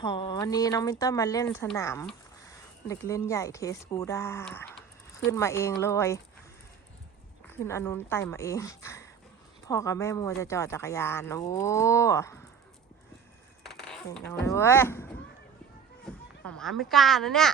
อ๋อวันนี้น้องมิเตอร์มาเล่นสนาม เด็กเล่นใหญ่เทสบูดาขึ้นมาเองเลย ขึ้นอนุนไต่มาเอง พ่อกับแม่มัวจะจอดจักรยานโอ้เก่งจังเลยเว้ยหมาหมาไม่กล้านะเนี่ย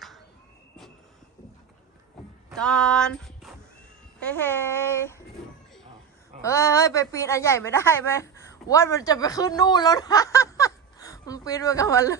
จอนเฮ้ยเฮ้ยเฮ้ยไปปีนอันใหญ่ไม่ได้ไหมว่ามันจะไปขึ้นนู่นแล้วนะ มึงปีนไปกับมันเลย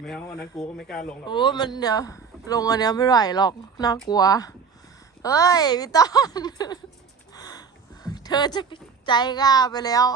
ไม่เอาอันนั้นกูก็ไม่กล้าลงหรอกโอ้มันเดี๋ยวลงอันเนี้ยไม่ไหวหรอก น่ากลัว เฮ้ยพี่ต้น เธอจะใจกล้าไปแล้ว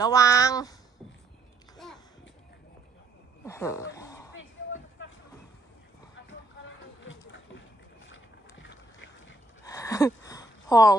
ระวังโอ้โหพอง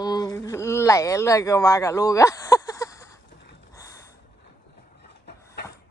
ไหลเลยกันมากับลูกอะ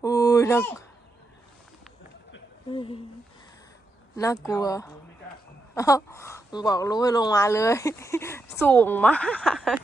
อุ้ย น่าน่ากลัวเอ้ามึงบอกลูกให้ลงมาเลย สูงมาก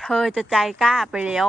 เธอจะใจกล้าไปแล้ว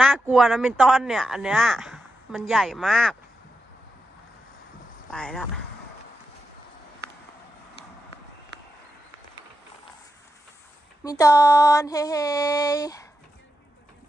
น่ากลัวนะมินต้นเนี่ย อันเนี้ย มันใหญ่มาก ไปแล้ว มินตอนเฮ้เฮ้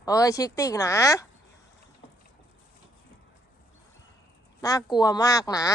เอ้ยชิคติกนะ น่ากลัวมากนะ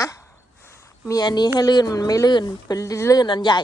มีอันนี้ให้ลื่นมันไม่ลื่น เป็นลื่นอันใหญ่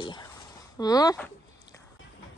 หืม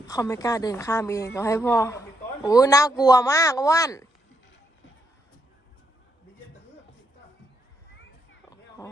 เขาไม่กล้าเดินข้ามเองเขาให้พ่อโอ้ยน่ากลัวมากอ้วันอ๋อ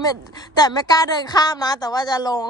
ไม่แต่ไม่กล้าเดินข้ามนะ แต่ว่าจะลง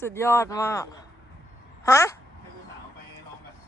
สุดยอดมาก ฮะ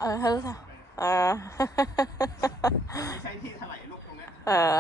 เออให้ลูกสาวเออไม่ใช่ที่ถลายลูกตรงเนี้ยเออ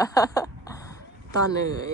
ตอนเอ๋ย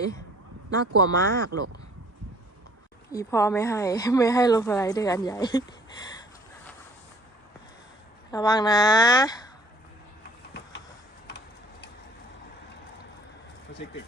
น่ากลัวมากลูกอีพ่อไม่ให้ ไม่ให้ลงสไลเดอร์อันใหญ่ ระวังนะ เขาเช็คติด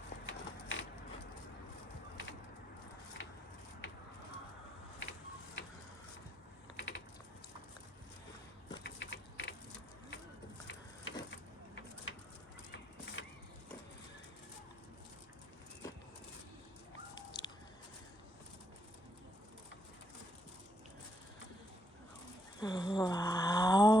ว้าว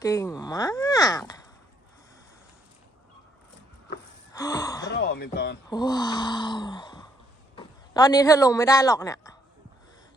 เก่งมาก รอมินตอน ว้าวต อนนี้เธอลงไม่ได้หรอกเนี่ย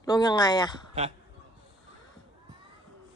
ลงยังไงอะฮะ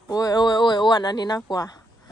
โอ้ยโอ้ยโอ้ยอ้วนอันนี้น่ากลัว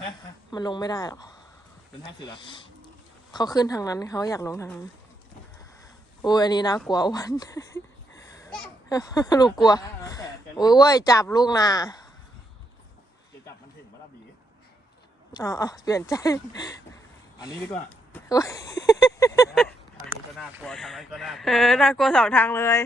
ฮะฮะมันลงไม่ได้หรอกเป็นท่าคืออะไรเขาขึ้นทางนั้นเขาอยากลงทางนั้นโอ้ยอันนี้น่ากลัวอ้วน ลูกกลัวแล้วแต่จะโอ้ยโอ้ยจับลูกนะจะจับมันถึงมาละบีอ๋ออเปลี่ยนใจ อันนี้ดีกว่า โอ้ยทาง นี้ก็น่ากลัวทางนั้นก็น่ากลัวเออน่ากลัวสองทางเลย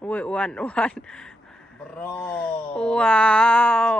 โอ้ยอ้วนอ้วนบรอว้าว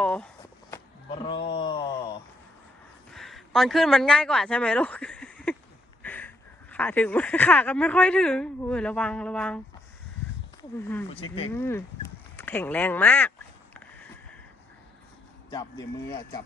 บรอตอนขึ้นมันง่ายกว่าใช่ไหมลูกขาถึงไหมขาก็ไม่ค่อยถึงอุ้ยระวังระวังอื้อหือกูเช็คติดแข็งแรงมาก จับเดี๋ยวมืออะจับ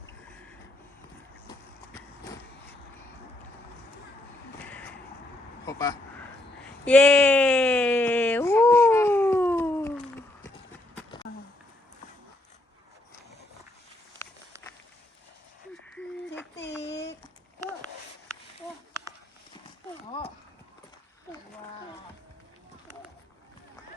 ครบปะ เย้วู้ ทิติ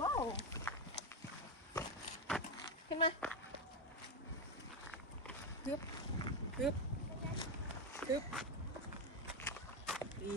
ว้าว ขึ้นมาฮึบฮึบฮึบ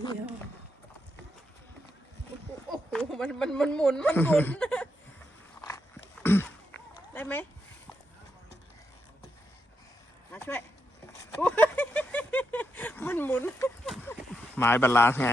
เดียวโอ้โหโอ้โหมัน มันมันหมุนมันหมุน ได้ไหมมาช่วยอุ๊ยมันหมุนไม้บาลานซ์ไง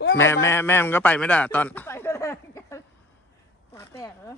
อุ๊ยแม่แม่แม่มันก็ไปไม่ได้ตอน ไปก็ได้เหมือนกันมา แตกแล้ว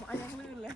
หมายังลื่นเลย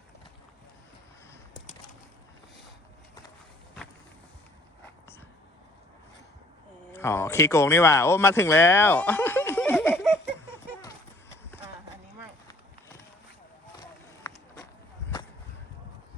อ๋อขี้โกงนี่ว่า โอ้มาถึงแล้ว อ่าอันนี้มั่ง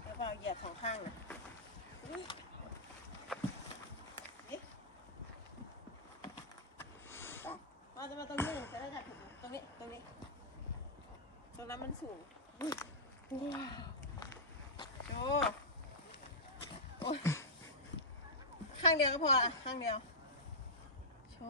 แล้วก็เหยียดสองข้างนะนี่มาจะมาตรงนี้จะได้จับถูกตรงนี้ ตรงนี้ ตรงนั้นมันสูงว้าวโอ้ยข้างเดียวก็พอละข้างเดียว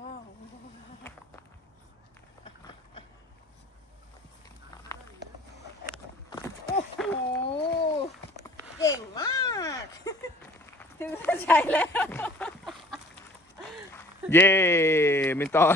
โอ้โห เก่งมาก ถึงจะใช้แล้ว เย้มินตอน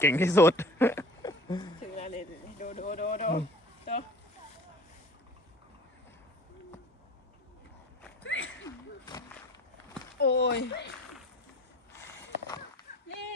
เก่งที่สุด ถึงแล้วเลยดูดูดูดูดูโอ้ยเย้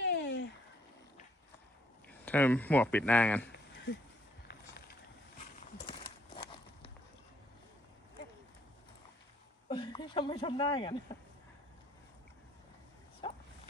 ใช่หมวก ปิดหน้ากันทำไมทำได้กัน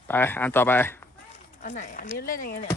ไป อันต่อไป อันไหน อันนี้เล่นยังไงเนี่ย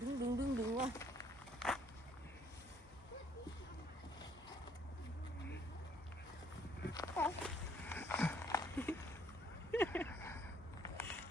ดึงดึงดึงดึงว่ะ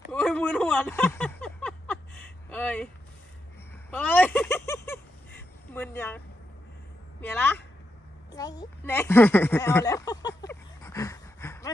โอ้ยมือหนวดเฮ้ย เฮ้ย มึนยังเมียละ ไหน เน็ก ไม่เอาแล้วไม่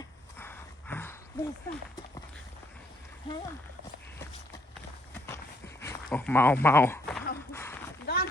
เด็กค่ะโอ้เมาเมาดอน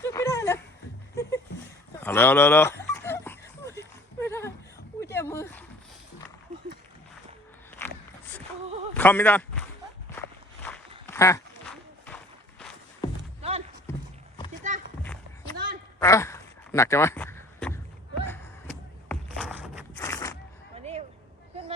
ขึ้นไม่ได้แล้วเอาเร็วเร็วเร็วไม่ได้อุ้ยเจ็บมือเข้ามินตอนฮะ ดอนชิต้าดอน อะ หนักจังวะมานี่ขึ้นไหม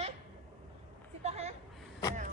ชิต้าฮะไม่เอา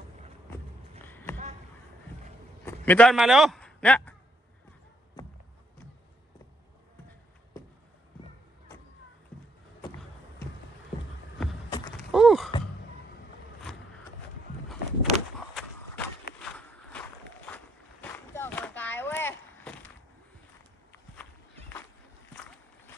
มินตอนมาเร็ว เนี่ย อู้ จะออกกำลังกายเว้ย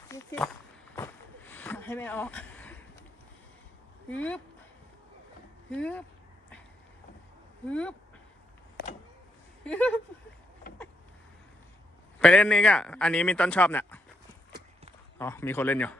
ซิซิ ให้แม่ออกฮึบฮึบฮึบฮึบไปเล่นนี่ก็อันนี้มินตอนชอบเนี่ยอ๋อมีคนเล่นอยู่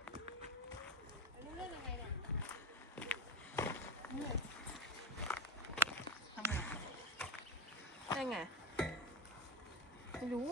อันนี้เล่นยังไงเนี่ยทำไงได้ไงไม่รู้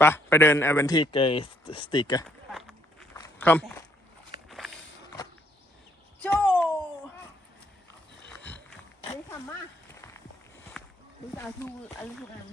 ปะไปเดินแอเวนทีเกย์สติกกันคอมโจนี่ทำมาดูจะเอาทูอะไรทุกอัน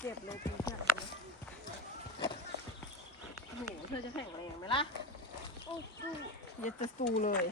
เจ็บเลยจริงจังเลยโอ้โหเธอจะแข่งแรงไหมล่ะโอ้ยเย็ดจะสูเลย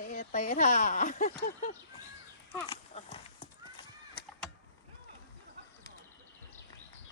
เตะเตะท่า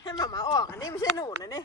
ให้หมามาออกอันนี้ไม่ใช่หนูนะนี่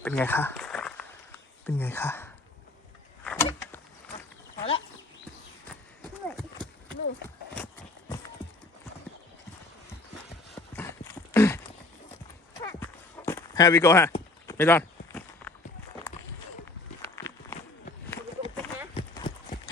เป็นไงคะ เป็นไงคะ พอละ เหนื่อย หนู ฮะวิโก้ฮะไม่ต้อง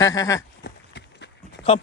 ฮะฮะฮะคอม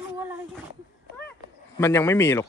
รู้อะไรมันยังไม่มีหรอก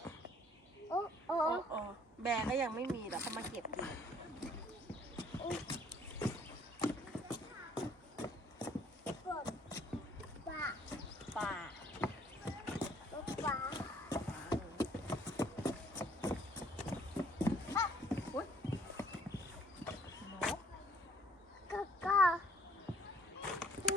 โอ้โอ้ โอ้โอ้แบร์ก็ยังไม่มีแต่เขามาเก็บดี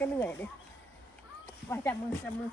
ก็เหนื่อยดิ ไปจับมือจับมือ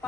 ไป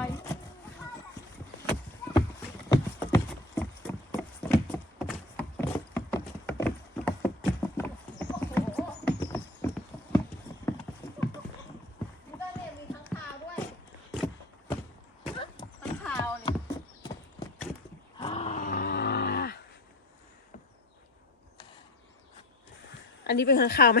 อันนี้เป็นข้างคาวไหม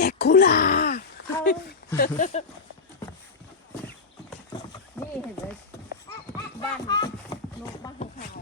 อ่าเดคูล่านี่เห็นไหมบ้านนกบ้านขาว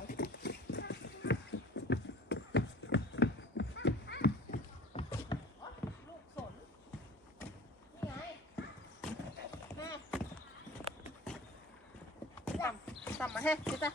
สัมมาให้จิจ้ะ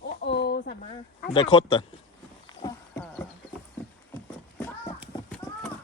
โอ้โอ้สัมมาได้คดแต่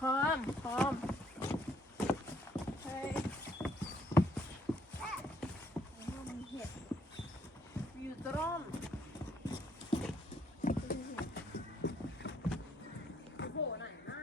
พร้อ มพร้อมเฮ้ยมีเห็ดอยู่ตร่อมโอ้โหไหนนะ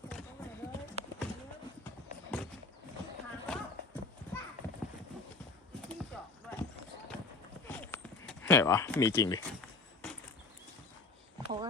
โอ้ตรงไหนเลยทางแล้วที่เจาะด้วยไหนวะมีจริงดิเขาก็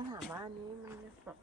ถามว่าอันนี้มันแบบ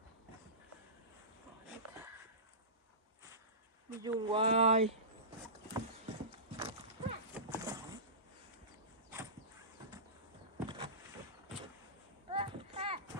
มียุงวาย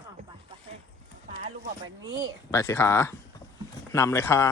อะไปไปไปลูกบอกแบบนี้ ไปสิขานำเลยค่ะ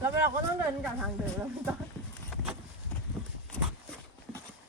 แล้วเราก็ต้องเดินจากทางเดินแล้วไม่ต้อง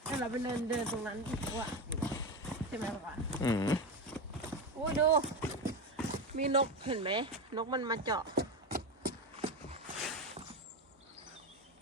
ให้เราไปเดินเดินตรงนั้นดีกว่าใช่ไหมป๊าอืม อุ้ยดู มีนกเห็นไหม นกมันมาเจาะ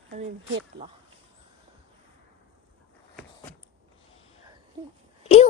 อันนี้เห็ดเหรออิ้ว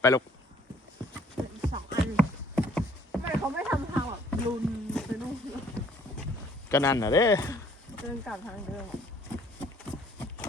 ไปลูกอีกสองอันทำไมเขาไม่ทำทางแบบลุนไปนู่นก็นั่นน่ะเด้เดินกลับทางเดิมอะ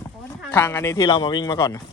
เพราะว่าทางทางอันนี้ที่เรามาวิ่งมาก่อนนะ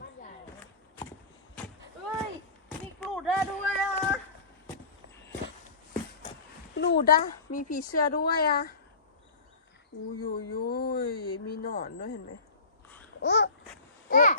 บ้านใหญ่เหรอเอ้ยมีกรูดได้ด้วยอะกรูดอะมีผีเสื้อด้วยอะอุ้ยอุ้ยอุ้ยมีหนอนด้วยเห็นไหมอุ๊เอ๊ะ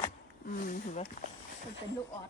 อืมเห็นไหมมันเป็นลูกออส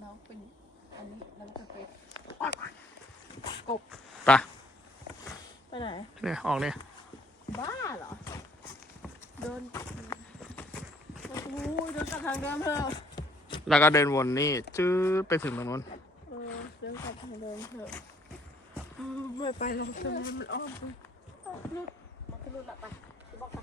แล้วเป็น อันนี้แล้วจะไปกบไปไปไหนเนี่ยออกเนี่ยบ้าเหรอเดินโอ้โหเดินกลับทางเดิมเถอะแล้วก็เดินวนนี่จื้อไปถึงตรงนู้นเออเดินกลับทางเดิมเถอะอืมไม่ไปหรอกตรงนั้นมันอ้อมไปอ้าวลุดมันก็ลุดละไปไปบอกไป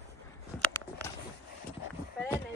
ไปเล่นใน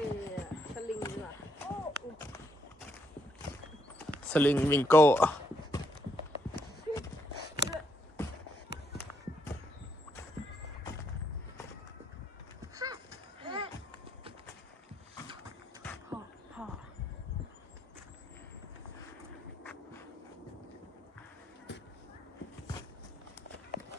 สลิงดีกว่าโอ้อุ๊ย สลิงวิงโก้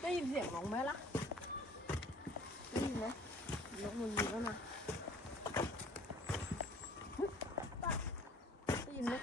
ได้ยินเสียงน้องไหมล่ะ นกมันมีแล้วนะได้ยินไหม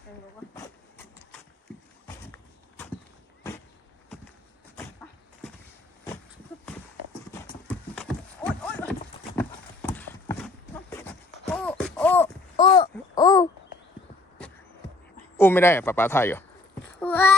เสียงนกวะโอ๊ยโอ๊ยโอ้โอ้โอ้โอ้ อุ้มไม่ได้อะป้าป้าไทยเหรอ ไว้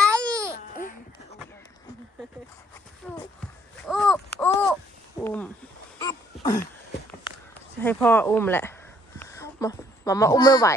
โอ้โอ้ อุ้มจะ ให้พ่ออุ้มแหละมามามาอุ้มไม่ไหว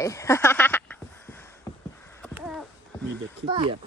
มีเด็กขี้เกียจ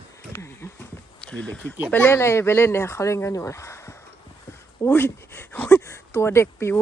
มีเด็กขี้เกียจไปเล่นอะไรไปเล่นเนี่ยเขาเล่นกันอยู่นะอุ้ยอุ๊ยตัวเด็กปิว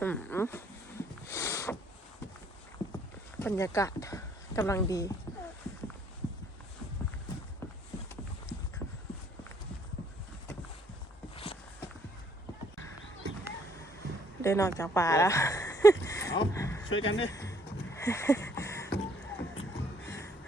หืมบรรยากาศกำลังดี เดินออกจากป่าแล้ว เอาช่วยกันดิ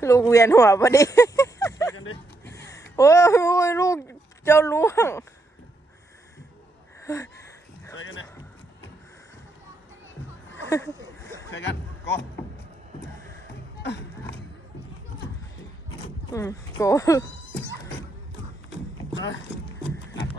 ลูกเวียนหัวพอดี ช่วยกันดิโอ้ยโอ้ยลูกเจ้าล่วง ช่วยกันดิช่วยกันก็อืมโก หนักไป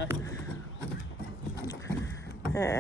เออ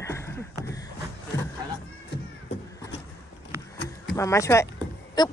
มามาช่วย อึ๊บ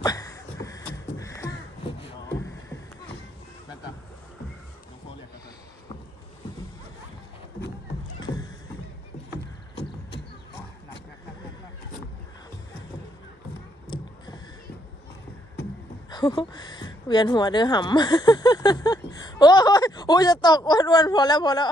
เวียนหัวเดือหำ โอ้ยโอ้ยจะตกอ้วนๆพอแล้วพอแล้ว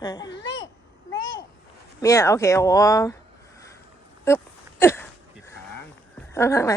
เอ้ย แม่แม่ เมียโอเคโอ้อึ๊บติดค้างทางทางไหน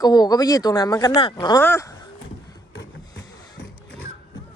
ก็โหก็ไปยืนตรงนั้นมันก็หนักเนาะ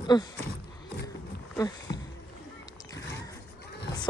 อืมอืมโซ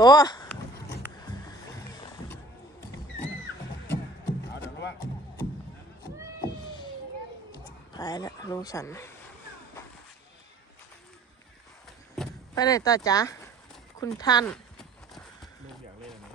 เอาเดี๋ยวระวังไปแล้วลูกฉัน ไปไหนต่อจ๊ะ คุณท่าน ลูกอยากเล่นอันนี้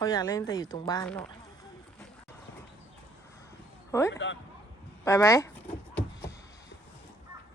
เขาอยากเล่นแต่อยู่ตรงบ้านหรอกเฮ้ย ไปไหม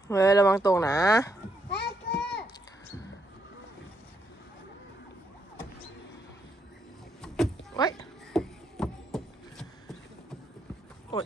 เฮ้ยระวังตกนะแม่คือเฮ้ยโอ้ย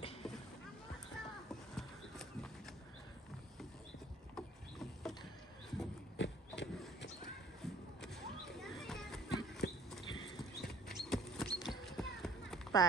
ไป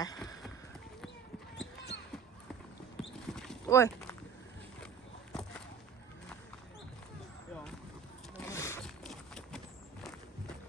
โอ้ย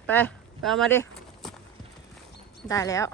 ไปไปเอามาดิ ได้แล้ว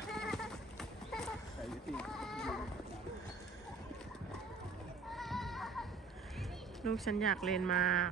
ลูกฉันอยากเล่นมาก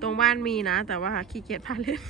ตรงบ้านมีนะ แต่ว่าขี้เกียจพาเล่น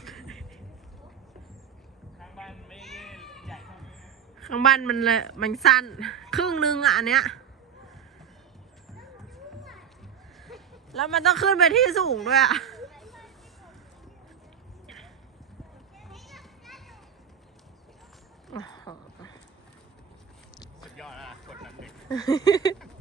ข้างบ้านไม่ใหญ่เท่านี้ ข้างบ้านมันเลยมันสั้น ครึ่งนึงอะอันเนี้ย แล้วมันต้องขึ้นไปที่สูงด้วยอะสุดยอดนะคนนั้นเด็ก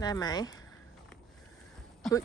ได้ไหมอุ๊ย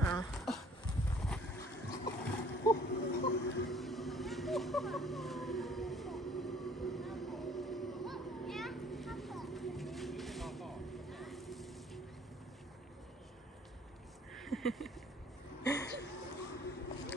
เอา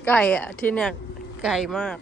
ไก่อะที่เนี่ยไก่มาก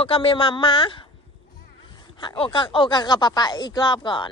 อกับเมมัมมาโอกับโอกับกับปะปะอีกรอบก่อน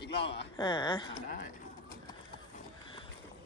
อีกรอบเหรอะอ่าได้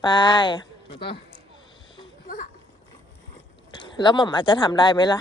ไป มาต้าแล้วหม่อมอาจจะทำได้ไหมล่ะ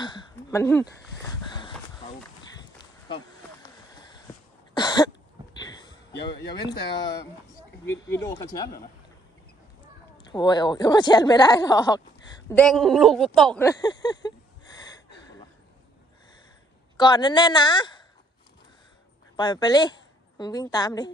มันอย่าอย่าเว้นแต่วิวิดีโอคาเชนเหรอนะโอ้ยโอ้ยมาแชนไม่ได้หรอก เด้งลูกกูตกเลย ก่อนนั่นแน่นะ ปล่อยไปเลย มึงวิ่งตามดิ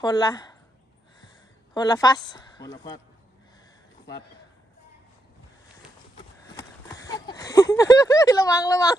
คนละ คนละฟัส คนละฟัดฟัดระวังระวัง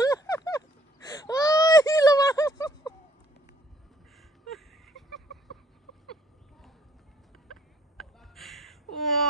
โอ้ยระวัง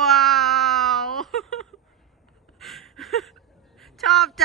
ว้าว ชอบใจ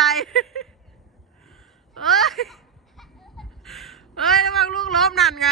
เฮ้ย เฮ้ยระวังลูกล้มนั่นไง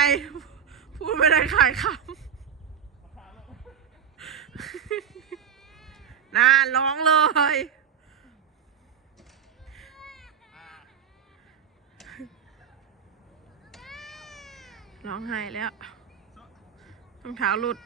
พูดไม่ได้ขายคำน่าร้องเลยร้องไห้แล้วรองเท้าหลุด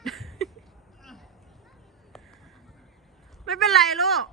ไม่เป็นไรลูก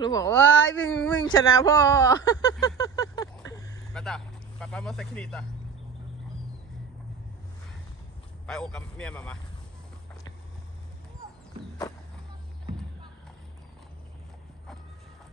ลูก บอกว่าวิ่งวิ่งชนะพ่อ Vänta, pappa måste knyta. ไปโอกกับเมียมามา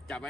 จับไว้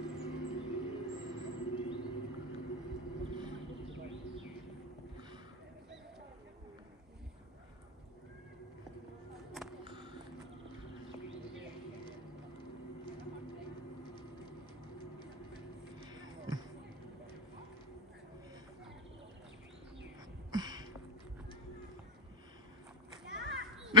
ลง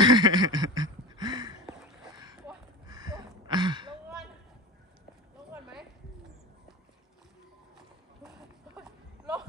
ก่อนลงก่อนไหมลง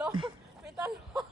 ลงไม่ต้องลง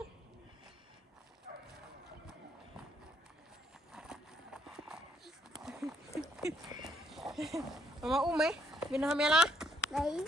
มามาอุ้มไหมบินทำไมล่ะ Đấy.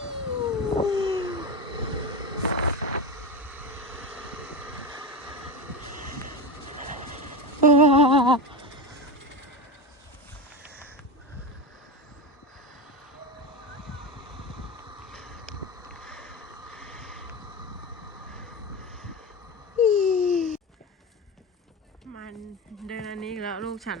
มัน เดินอันนี้อีกแล้วลูกฉัน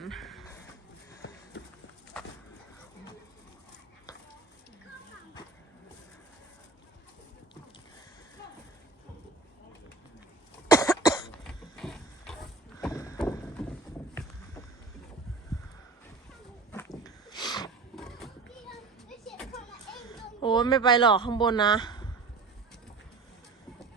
โอ้ไม่ไปหรอกข้างบนนะ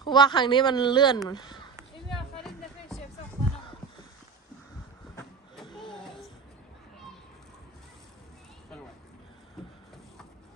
คือว่าครั้งนี้มันเลื่อน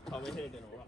เขาไม่ใช่เดี๋ยวหนูอะ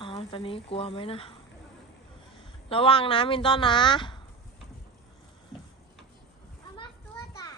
อ๋อ ตอนนี้กลัวไหมนะ ระวังนะมินต้นนะ Mamma, stå där.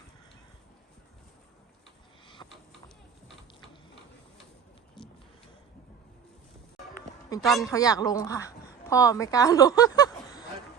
มินตันเขาอยากลงค่ะ พ่อไม่กล้าลง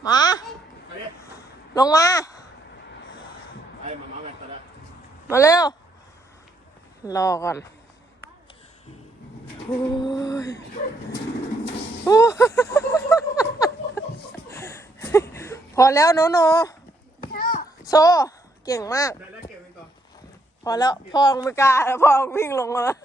มาไปดิลงมาไอ้มามาแม่ตาละมาเร็ว รอก่อน โอ้ยโอ้ย พอแล้วโนโน โซ เก่งมาก พอแล้วพ่อไม่กล้าแล้วพ่อวิ่งลงมาแล้ว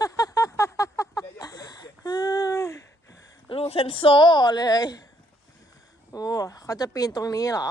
ลูกฉันโซเลย โอ้เขาจะปีนตรงนี้เหรอ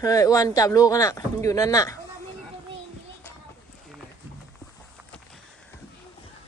เฮ้ยอ้วันจับลูกกันอะมันอยู่นั่นน่ะ Och de vill inte vingligga.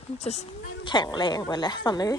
มัน จะแข็งแรงไปแล้วตอนนี้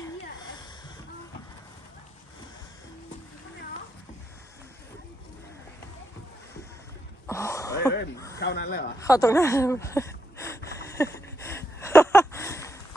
เฮ้ยเฮ้ยเข้านั้นเลยเหรอ เข้าตรงนั้น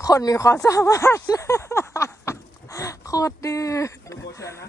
คนมีความสามารถคตรดื้อดูโบเชนนะ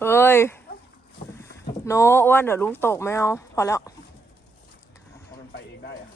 เฮ้ย โนอ้วนเดี๋ยวลุงตกไม่เอา พอแล้วพอมันไปเองได้อะ